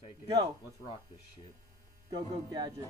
take it. Go. Let's rock this shit. Go, go, um, gadget.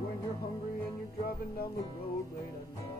When you're hungry and you're driving down the road late at night.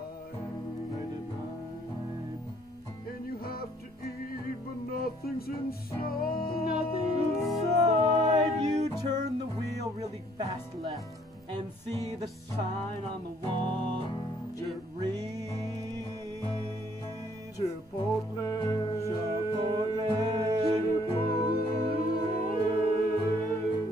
And you have to eat, but nothing's inside. Nothing sign on the wall. It reads Chipotle.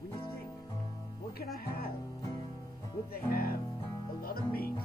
When you think, what can I have? What they have? A lot of meat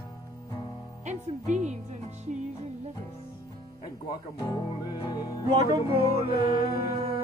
And some beans and cheese and lettuce. and guacamole. Guacamole.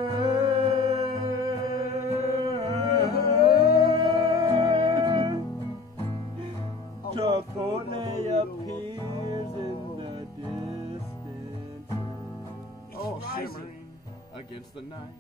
Shimmering against the night.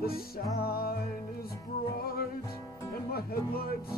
The sign is bright and my headlights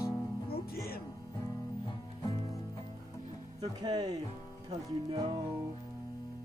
grow dim. It's okay, cause you know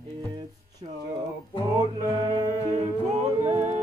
it's Chipotle, Chipotle, Chipotle,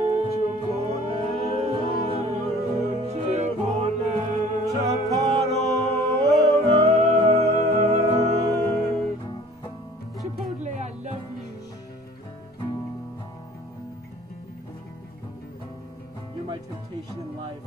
my temptation in life,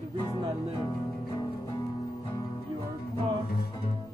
the reason I live. Your guac,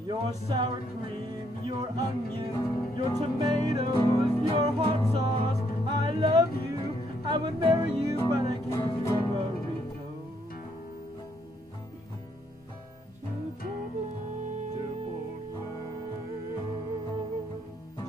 your sour cream, your onion, your tomatoes, your hot sauce. I love you. I would marry you, but I can't do a burrito.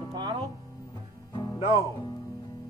Chipotle? No.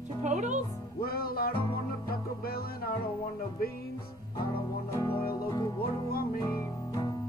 Chipotles? Well, I don't want no Taco Bell and I don't want no beans. I don't want no Pollo Loco, What do I mean?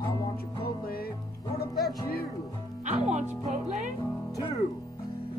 I want Chipotle. What about you? I want Chipotle. Two.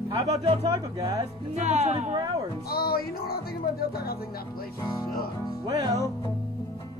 How about Del Taco, guys? It's No. open 24 hours. Oh, you know what I'm thinking about Del Taco? I think that place sucks. Well,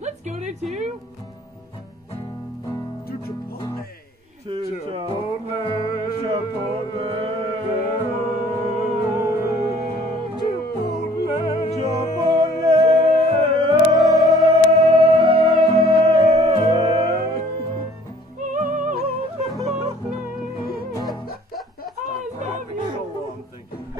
Let's go to two. To Chipotle. to Oh,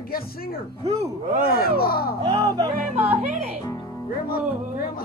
a guest singer. Who? Grandma! Oh, about Grandma, hit it. Grandma, Grandma,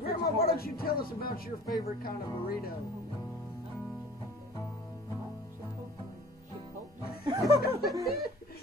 Grandma, why don't you tell us about your favorite kind of burrito?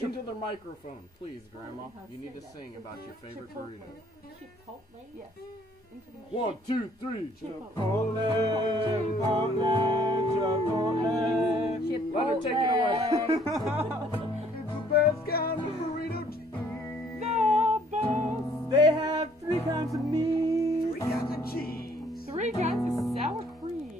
Into the microphone, please, Grandma. You need to sing about your favorite burrito. Chipotle? Yes. One, two, three. Chipotle, Chipotle, Chipotle. Let her take it away.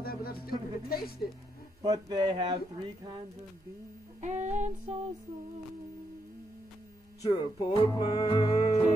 about that, but that's still good to taste it. But they have three kinds of beans. And salsa. Chipotle. Chipotle,